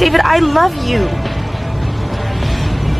David, I love you.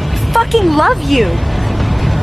I fucking love you.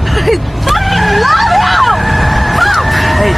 I fucking love you! Fuck! Hey.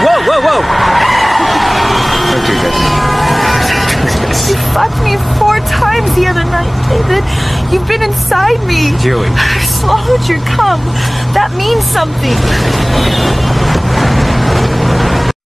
Whoa, whoa, whoa! Don't do this. You fucked me four times the other night, David. You've been inside me. Julie. I swallowed your cum. That means something.